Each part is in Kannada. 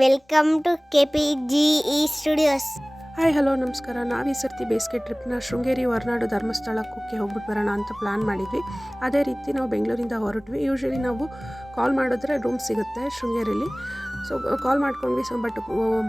Welcome to K P G E studios hi hello ನಮಸ್ಕಾರ. ನಾವು ಈ ಸರ್ತಿ ಬೇಸಿಗೆ ಟ್ರಿಪ್ನ ಶೃಂಗೇರಿ, ಹೊರನಾಡು ಧರ್ಮಸ್ಥಳ ಕುಕ್ಕೆ ಹೋಗ್ಬಿಟ್ಟು ಬರೋಣ ಅಂತ ಪ್ಲ್ಯಾನ್ ಮಾಡಿದ್ವಿ. ಅದೇ ರೀತಿ ನಾವು ಬೆಂಗಳೂರಿಂದ ಹೊರಟ್ವಿ. ಯೂಶ್ವಲಿ ನಾವು ಕಾಲ್ ಮಾಡಿದ್ರೆ ರೂಮ್ ಸಿಗುತ್ತೆ ಶೃಂಗೇರಿಲಿ. ಸೊ ಕಾಲ್ ಮಾಡ್ಕೊಂಡ್ವಿ. ಸೊ ಬಟ್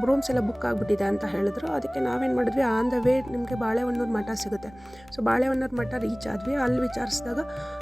ರೂಮ್ಸ್ ಎಲ್ಲ ಬುಕ್ ಆಗಿಬಿಟ್ಟಿದೆ ಅಂತ ಹೇಳಿದ್ರು. ಅದಕ್ಕೆ ನಾವೇನು ಮಾಡಿದ್ವಿ? ಆನ್ ದ ವೇ ನಿಮಗೆ ಬಾಳೆಹೊನ್ನೂರು ಮಠ ಸಿಗುತ್ತೆ. ಸೊ ಬಾಳೆಹೊನ್ನೂರು ಮಠ ರೀಚ್ ಆದ್ವಿ. ಅಲ್ಲಿ ವಿಚಾರಿಸಿದಾಗ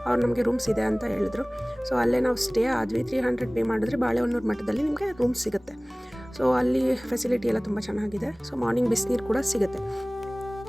ಅವ್ರು ನಮಗೆ ರೂಮ್ಸ್ ಇದೆ ಅಂತ ಹೇಳಿದ್ರು. ಸೊ ಅಲ್ಲೇ ನಾವು ಸ್ಟೇ ಆದ್ವಿ. ತ್ರೀ ಹಂಡ್ರೆಡ್ ಪೇ ಮಾಡಿದ್ರೆ ಬಾಳೆಹೊನ್ನೂರು ಮಠದಲ್ಲಿ ನಿಮಗೆ ರೂಮ್ ಸಿಗುತ್ತೆ. ಸೊ ಅಲ್ಲಿ ಫೆಸಿಲಿಟಿ ಎಲ್ಲ ತುಂಬ ಚೆನ್ನಾಗಿದೆ. ಸೊ ಮಾರ್ನಿಂಗ್ ಬಿಸಿನೀರು ಕೂಡ ಸಿಗುತ್ತೆ.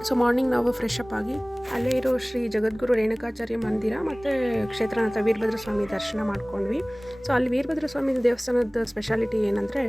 ಸೊ ಮಾರ್ನಿಂಗ್ ನಾವು ಫ್ರೆಶ್ ಅಪ್ ಆಗಿ ಅಲ್ಲೇ ಇರೋ ಶ್ರೀ ಜಗದ್ಗುರು ರೇಣುಕಾಚಾರ್ಯ ಮಂದಿರ ಮತ್ತು ಕ್ಷೇತ್ರನಾಥ ವೀರಭದ್ರ ಸ್ವಾಮಿ ದರ್ಶನ ಮಾಡ್ಕೊಂಡ್ವಿ. ಸೊ ಅಲ್ಲಿ ವೀರಭದ್ರ ಸ್ವಾಮಿ ದೇವಸ್ಥಾನದ ಸ್ಪೆಷಾಲಿಟಿ ಏನಂದರೆ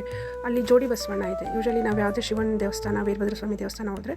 ಅಲ್ಲಿ ಜೋಡಿ ಬಸವಣ್ಣ ಇದೆ. ಯೂಶಲಿ ನಾವು ಯಾವುದೇ ಶಿವನ ದೇವಸ್ಥಾನ, ವೀರಭದ್ರ ಸ್ವಾಮಿ ದೇವಸ್ಥಾನ ಹೋದರೆ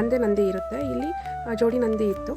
ಒಂದೇ ನಂದಿ ಇರುತ್ತೆ. ಇಲ್ಲಿ ಜೋಡಿ ನಂದಿ ಇತ್ತು.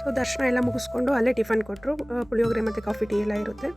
ಸೊ ದರ್ಶನ ಎಲ್ಲ ಮುಗಿಸ್ಕೊಂಡು ಅಲ್ಲೇ ಟಿಫನ್ ಕೊಟ್ಟರು ಪುಳಿಯೋಗರೆ ಮತ್ತು ಕಾಫಿ ಟೀ ಎಲ್ಲ ಇರುತ್ತೆ.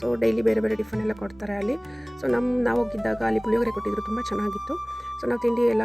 ಸೊ ಡೈಲಿ ಬೇರೆ ಬೇರೆ ಟಿಫನ್ ಎಲ್ಲ ಕೊಡ್ತಾರೆ ಅಲ್ಲಿ. ಸೊ ನಮ್ಮ ನಾವು ಹೋಗಿದ್ದಾಗ ಅಲ್ಲಿ ಪುಳಿಯೋಗರೆ ಕೊಟ್ಟಿದ್ರು, ತುಂಬ ಚೆನ್ನಾಗಿತ್ತು. ಸೊ ನಾವು ತಿಂಡಿ ಎಲ್ಲ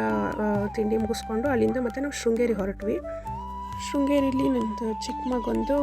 ತಿಂಡಿ ಮುಗಿಸ್ಕೊಂಡು ಅಲ್ಲಿಂದ ಮತ್ತೆ ನಾವು ಶೃಂಗೇರಿ ಹೊರಟ್ವಿ. ಶೃಂಗೇರಿಲಿ ನಂದು ಚಿಕ್ಕ ಮಗೊಂದು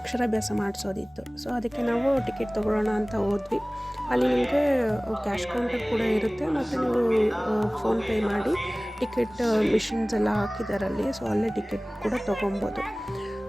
ಅಕ್ಷರಾಭ್ಯಾಸ ಮಾಡಿಸೋದಿತ್ತು. ಸೊ ಅದಕ್ಕೆ ನಾವು ಟಿಕೆಟ್ ತೊಗೊಳ್ಳೋಣ ಅಂತ ಹೋದ್ವಿ. ಅಲ್ಲಿ ನಿಮಗೆ ಕ್ಯಾಶ್ ಕೌಂಟರ್ ಕೂಡ ಇರುತ್ತೆ. ಮತ್ತು ನೀವು ಫೋನ್ಪೇ ಮಾಡಿ ಟಿಕೆಟ್ ಮಿಷಿನ್ಸ್ ಎಲ್ಲ ಹಾಕಿದ್ದಾರೆ ಅಲ್ಲಿ ಸೊ ಅಲ್ಲೇ ಟಿಕೆಟ್ ಕೂಡ ತೊಗೊಬೋದು.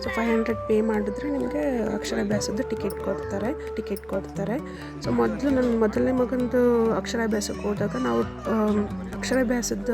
ಸೊ ಫೈವ್ ಹಂಡ್ರೆಡ್ ಪೇ ಮಾಡಿದ್ರೆ ನಿಮಗೆ ಅಕ್ಷರಾಭ್ಯಾಸದ್ದು ಟಿಕೆಟ್ ಕೊಡ್ತಾರೆ ಟಿಕೆಟ್ ಕೊಡ್ತಾರೆ. ಸೊ ಮೊದಲು ನನ್ನ ಮೊದಲನೇ ಮಗಂದು ಅಕ್ಷರಾಭ್ಯಾಸಕ್ಕೆ ಹೋದಾಗ ನಾವು ಅಕ್ಷರಾಭ್ಯಾಸದ್ದು ಅಕ್ಷರಾಭ್ಯಾಸದ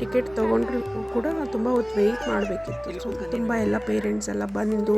ಟಿಕೆಟ್ ತೊಗೊಂಡ್ರು ಕೂಡ ತುಂಬ ಹೊತ್ತು ವೆಯ್ಟ್ ಮಾಡಬೇಕಿತ್ತು. ಸೊ ತುಂಬ ಎಲ್ಲ ಪೇರೆಂಟ್ಸ್ ಎಲ್ಲ ಬಂದು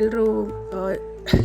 ಎಲ್ಲರೂ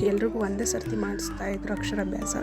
ಎಲ್ರಿಗೂ ಒಂದೇ ಸರ್ತಿ ಮಾಡಿಸ್ತಾ ಇದ್ರು ಅಕ್ಷರಾಭ್ಯಾಸ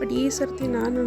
ಬಟ್ ಈ ಸರ್ತಿ ನಾನು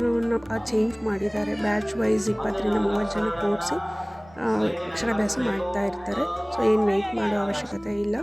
ಚೇಂಜ್ ಮಾಡಿದ್ದಾರೆ. ಬ್ಯಾಚ್ ವೈಸ್ ಇಪ್ಪತ್ತರಿಂದ ಮೂವತ್ತು ಜನ ಕೂಡಿಸಿ ಅಕ್ಷರಾಭ್ಯಾಸ ಮಾಡ್ತಾ ಇರ್ತಾರೆ. ಸೊ ಏನು ವೆಯ್ಟ್ ಮಾಡೋ ಅವಶ್ಯಕತೆ ಇಲ್ಲ.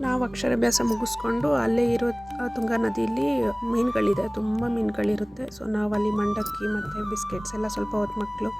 ನಾವು ಅಕ್ಷರಾಭ್ಯಾಸ ಮುಗಿಸ್ಕೊಂಡು ಅಲ್ಲೇ ಇರೋ ತುಂಗಾ ನದಿಯಲ್ಲಿ ಮೀನುಗಳಿದೆ. ತುಂಬ ಮೀನುಗಳಿರುತ್ತೆ. ಸೊ ನಾವು ಅಲ್ಲಿ ಮಂಡಕ್ಕಿ ಮತ್ತು ಬಿಸ್ಕೆಟ್ಸ್ ಎಲ್ಲ ಸ್ವಲ್ಪ ಹೊತ್ತು ಮಕ್ಕಳು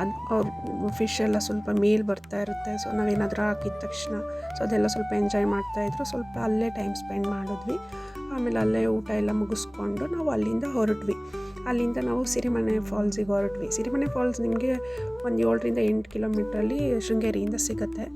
ಅದು ಫಿಶ್ ಎಲ್ಲ ಸ್ವಲ್ಪ ಮೇಲ್ ಬರ್ತಾ ಇರುತ್ತೆ. ಸೊ ನಾವೇನಾದರೂ ಹಾಕಿದ ತಕ್ಷಣ ಸೊ ಅದೆಲ್ಲ ಸ್ವಲ್ಪ ಎಂಜಾಯ್ ಮಾಡ್ತಾಯಿದ್ರು ಸ್ವಲ್ಪ ಅಲ್ಲೇ ಟೈಮ್ ಸ್ಪೆಂಡ್ ಮಾಡಿದ್ವಿ. ಆಮೇಲೆ ಅಲ್ಲೇ ಊಟ ಎಲ್ಲ ಮುಗಿಸ್ಕೊಂಡು ನಾವು ಅಲ್ಲಿಂದ ಹೊರಟ್ವಿ. ಅಲ್ಲಿಂದ ನಾವು ಸಿರಿಮನೆ ಫಾಲ್ಸಿಗೆ ಹೊರಟ್ವಿ. ಸಿರಿಮನೆ ಫಾಲ್ಸ್ ನಿಮಗೆ ಒಂದು ಏಳರಿಂದ ಎಂಟು ಕಿಲೋಮೀಟ್ರಲ್ಲಿ ಶೃಂಗೇರಿಯಿಂದ ಸಿಗುತ್ತೆ.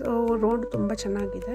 ಸೊ ರೋಡ್ ತುಂಬ ಚೆನ್ನಾಗಿದೆ.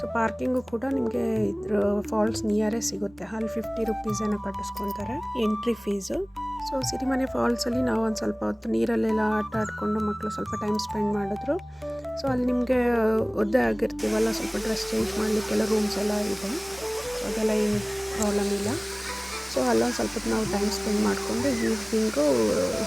ಸೊ ಪಾರ್ಕಿಂಗು ಕೂಡ ನಿಮಗೆ ಇದ್ರ ಫಾಲ್ಸ್ ನಿಯರೇ ಸಿಗುತ್ತೆ. ಅಲ್ಲಿ ಫಿಫ್ಟಿ ರುಪೀಸನ್ನು ಕಟ್ಟಿಸ್ಕೊತಾರೆ ಎಂಟ್ರಿ ಫೀಸು ಸೊ ಸಿರಿಮನೆ ಫಾಲ್ಸಲ್ಲಿ ನಾವು ಒಂದು ಸ್ವಲ್ಪ ಹೊತ್ತು ನೀರಲ್ಲೆಲ್ಲ ಆಟ ಆಡಿಕೊಂಡು ಮಕ್ಕಳು ಸ್ವಲ್ಪ ಟೈಮ್ ಸ್ಪೆಂಡ್ ಮಾಡಿದ್ರು. ಸೊ ಅಲ್ಲಿ ನಿಮಗೆ ಒದ್ದೆ ಆಗಿರ್ತೀವಲ್ಲ, ಸ್ವಲ್ಪ ಡ್ರೆಸ್ ಚೇಂಜ್ ಮಾಡಲಿಕ್ಕೆಲ್ಲ ರೂಮ್ಸ್ ಎಲ್ಲ ಇದೆ. ಅದೆಲ್ಲ ಏನು ಪ್ರಾಬ್ಲಮ್ ಇಲ್ಲ. ಸೊ ಅಲ್ಲೊಂದು ಸ್ವಲ್ಪ ನಾವು ಟೈಮ್ ಸ್ಪೆಂಡ್ ಮಾಡಿಕೊಂಡು ಈವ್ನಿಂಗು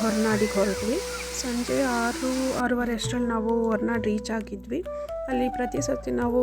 ಹೊರನಾಡಿಗೆ ಹೊರಟ್ವಿ. ಸಂಜೆ ಆರು, ಆರೂವರೆ ಅಷ್ಟರಲ್ಲಿ ನಾವು ಹೊರನಾಡು ರೀಚ್ ಆಗಿದ್ವಿ. ಅಲ್ಲಿ ಪ್ರತಿ ಸರ್ತಿ ನಾವು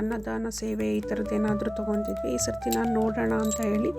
ಅನ್ನದಾನ, ಸೇವೆ ಈ ಥರದ್ದು ಏನಾದರೂ ತೊಗೊತಿದ್ವಿ ಈ ಸರ್ತಿ ನಾನು ನೋಡೋಣ ಅಂತ ಹೇಳಿ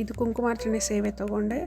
ಇದು ಕುಂಕುಮಾರ್ಚನೆ ಸೇವೆ ತೊಗೊಂಡೆ.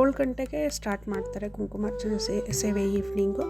ಏಳು ಗಂಟೆಗೆ ಸ್ಟಾರ್ಟ್ ಮಾಡ್ತಾರೆ ಕುಂಕುಮಾರ್ಚನೆ ಸೇ, ಸೇವೆ ಈವ್ನಿಂಗು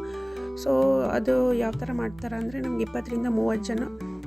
ಸೊ ಅದು ಯಾವ ಥರ ಮಾಡ್ತಾರೆ ಅಂದರೆ ನಮ್ಗೆ ಇಪ್ಪತ್ತರಿಂದ ಮೂವತ್ತು ಜನ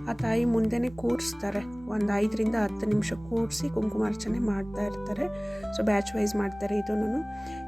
ಆ ತಾಯಿ ಮುಂದೆನೇ ಕೂರಿಸ್ತಾರೆ. ಒಂದು ಐದರಿಂದ ಹತ್ತು ನಿಮಿಷ ಕೂರಿಸಿ ಕುಂಕುಮಾರ್ಚನೆ ಮಾಡ್ತಾ ಇರ್ತಾರೆ. ಸೊ ಬ್ಯಾಚ್ ವೈಸ್ ಮಾಡ್ತಾರೆ ಇದನ್ನು.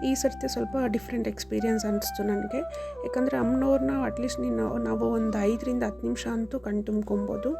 ಈ ಸರ್ತಿ ಸ್ವಲ್ಪ ಡಿಫ್ರೆಂಟ್ ಎಕ್ಸ್ಪೀರಿಯನ್ಸ್ ಅನಿಸ್ತು ನನಗೆ. ಯಾಕಂದರೆ ಅಮ್ಮನವ್ರನ್ನ ಅಟ್ಲೀಸ್ಟ್ ನೀನು ನಾವು ಒಂದು ಐದರಿಂದ ಹತ್ತು ನಿಮಿಷ ಅಂತೂ ಕಣ್ ತುಂಬ್ಕೊಬೋದು.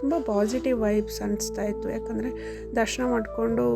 ತುಂಬ ಪಾಸಿಟಿವ್ ವೈಬ್ಸ್ ಅನಿಸ್ತಾ ಇತ್ತು. ಯಾಕಂದರೆ ದರ್ಶನ ಮಾಡಿಕೊಂಡು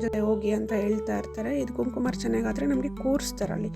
ಜೊತೆ ಹೋಗಿ ಅಂತ ಹೇಳ್ತಾ ಇರ್ತಾರೆ. ಇದು ಕುಂಕುಮಾರ್ಚನೆಗಾದರೆ ನಮಗೆ ಕೂರಿಸ್ತಾರೆ ಅಲ್ಲಿ.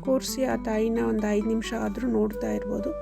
ಕೂರಿಸಿ ಆ ತಾಯಿನ ಒಂದು ಐದು ನಿಮಿಷ ಆದರೂ ನೋಡ್ತಾ ಇರ್ಬೋದು.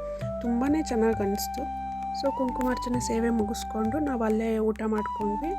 ತುಂಬಾ ಚೆನ್ನಾಗಿ ಅನಿಸ್ತು. ಸೊ ಕುಂಕುಮಾರ್ಚನೆ ಸೇವೆ ಮುಗಿಸ್ಕೊಂಡು ನಾವು ಅಲ್ಲೇ ಊಟ ಮಾಡ್ಕೊಂಡ್ವಿ.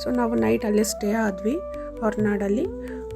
ಸೊ ನಾವು ನೈಟ್ ಅಲ್ಲೇ ಸ್ಟೇ ಆದ್ವಿ ಹೊರನಾಡಲ್ಲಿ.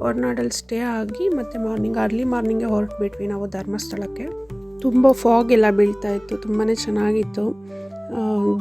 ಹೊರನಾಡಲ್ಲಿ ಸ್ಟೇ ಆಗಿ ಮತ್ತು ಮಾರ್ನಿಂಗ್ ಅರ್ಲಿ ಮಾರ್ನಿಂಗೇ ಹೊರಟ್ಬಿಟ್ವಿ ನಾವು ಧರ್ಮಸ್ಥಳಕ್ಕೆ. ತುಂಬ ಫಾಗ್ ಎಲ್ಲ ಬೀಳ್ತಾ ಇತ್ತು ತುಂಬಾ ಚೆನ್ನಾಗಿತ್ತು.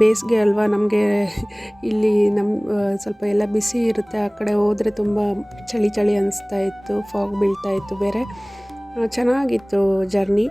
ಬೇಸಿಗೆ ಅಲ್ವಾ ನಮಗೆ ಇಲ್ಲಿ ನಮ್ಮ ಸ್ವಲ್ಪ ಎಲ್ಲ ಬಿಸಿ ಇರುತ್ತೆ, ಆ ಕಡೆ ಹೋದರೆ ತುಂಬ ಚಳಿ ಚಳಿ ಅನಿಸ್ತಾ ಇತ್ತು ಫಾಗ್ ಬೀಳ್ತಾ ಇತ್ತು ಬೇರೆ. ಚೆನ್ನಾಗಿತ್ತು ಜರ್ನಿ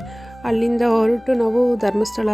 ಅಲ್ಲಿಂದ ಹೊರಟು ನಾವು ಧರ್ಮಸ್ಥಳ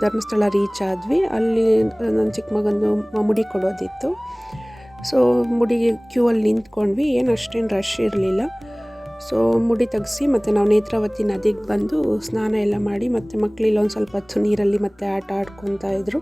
ಧರ್ಮಸ್ಥಳ ರೀಚ್ ಆದ್ವಿ. ಅಲ್ಲಿ ನನ್ನ ಚಿಕ್ಕ ಮಗಂದು ಮುಡಿ ಕೊಡೋದಿತ್ತು. ಸೊ ಮುಡಿ ಕ್ಯೂ ಅಲ್ಲಿ ನಿಂತ್ಕೊಂಡ್ವಿ. ಏನು ಅಷ್ಟೇನು ರಶ್ ಇರಲಿಲ್ಲ. ಸೊ ಮುಡಿ ತೆಗೆಸಿ ಮತ್ತು ನಾವು ನೇತ್ರಾವತಿ ನದಿಗೆ ಬಂದು ಸ್ನಾನ ಎಲ್ಲ ಮಾಡಿ ಮತ್ತು ಮಕ್ಳು ಇಲ್ಲೊಂದು ಸ್ವಲ್ಪ ಹೊತ್ತು ನೀರಲ್ಲಿ ಮತ್ತೆ ಆಟ ಆಡ್ಕೊತಾ ಇದ್ರು.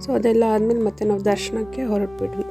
ಸೊ ಅದೆಲ್ಲ ಆದಮೇಲೆ ಮತ್ತೆ ನಾವು ದರ್ಶನಕ್ಕೆ ಹೊರಟ್ಬಿಟ್ವಿ.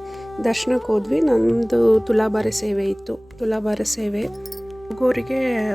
ದರ್ಶನಕ್ಕೆ ಹೋದ್ವಿ. ನಮ್ಮದು ತುಲಾಭಾರ ಸೇವೆ ಇತ್ತು. ತುಲಾಭಾರ ಸೇವೆ. ಮಗುವರಿಗೆ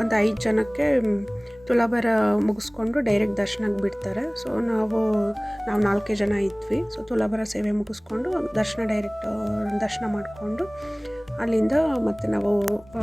ಒಂದು ಐದು ಜನಕ್ಕೆ ತುಲಾಭಾರ ಮುಗಿಸ್ಕೊಂಡು ಡೈರೆಕ್ಟ್ ದರ್ಶನಕ್ಕೆ ಬಿಡ್ತಾರೆ. ಸೊ ನಾವು ನಾವು ನಾಲ್ಕೇ ಜನ ಇದ್ವಿ. ಸೊ ತುಲಾಭಾರ ಸೇವೆ ಮುಗಿಸ್ಕೊಂಡು ದರ್ಶನ ಡೈರೆಕ್ಟ್ ದರ್ಶನ ಮಾಡಿಕೊಂಡು ಅಲ್ಲಿಂದ ಮತ್ತೆ ನಾವು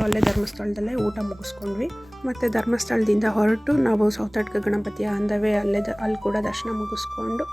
ಅಲ್ಲೇ ಧರ್ಮಸ್ಥಳದಲ್ಲೇ ಊಟ ಮುಗಿಸ್ಕೊಂಡ್ವಿ. ಮತ್ತು ಧರ್ಮಸ್ಥಳದಿಂದ ಹೊರಟು ನಾವು ಸೌತಡ್ಕ ಗಣಪತಿಯ ಅಂದವೇ ಅಲ್ಲೇ ಅಲ್ಲಿ ಕೂಡ ದರ್ಶನ ಮುಗಿಸ್ಕೊಂಡು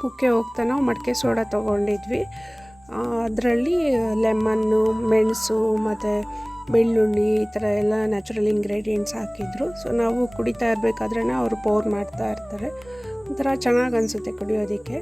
ಕುಕ್ಕೆ ಹೋಗ್ತಾ ನಾವು ಮಡಿಕೆ ಸೋಡಾ ತೊಗೊಂಡಿದ್ವಿ. ಅದರಲ್ಲಿ ಲೆಮನ್ನು, ಮೆಣಸು ಮತ್ತು ಬೆಳ್ಳುಳ್ಳಿ ಈ ಥರ ಎಲ್ಲ ನ್ಯಾಚುರಲ್ ಇಂಗ್ರೀಡಿಯೆಂಟ್ಸ್ ಹಾಕಿದ್ರು. ಸೊ ನಾವು ಕುಡಿತಾ ಇರಬೇಕಾದ್ರೆ ಅವರು ಪೌರ್ ಮಾಡ್ತಾ ಇರ್ತಾರೆ. ಒಂಥರ ಚೆನ್ನಾಗಿ ಅನಿಸುತ್ತೆ ಕುಡಿಯೋದಕ್ಕೆ.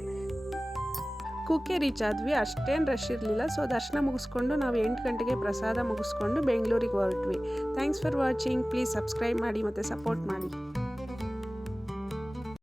ಕುಕ್ಕೆ ರೀಚ್ ಆದ್ವಿ, ಅಷ್ಟೇನು ರಶ್ ಇರಲಿಲ್ಲ. ಸೊ ದರ್ಶನ ಮುಗಿಸ್ಕೊಂಡು ನಾವು ಎಂಟು ಗಂಟೆಗೆ ಪ್ರಸಾದ ಮುಗಿಸ್ಕೊಂಡು ಬೆಂಗಳೂರಿಗೆ ಹೊರಟ್ವಿ. Thanks for watching please subscribe ಮಾಡಿ ಮತ್ತು ಸಪೋರ್ಟ್ ಮಾಡಿ.